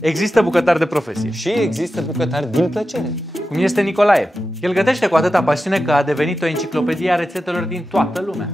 Există bucătar de profesie. Și există bucătari din plăcere. Cum este Nicolae. El gătește cu atâta pasiune că a devenit o enciclopedie a rețetelor din toată lumea.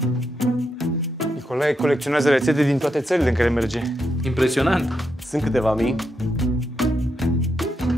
Nicolae colecționează rețete din toate țările în care merge. Impresionant. Sunt câteva mii.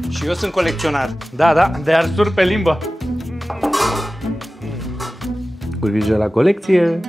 Și eu sunt colecționar. Da, da, de arsuri pe limbă. Cu grijă la colecție,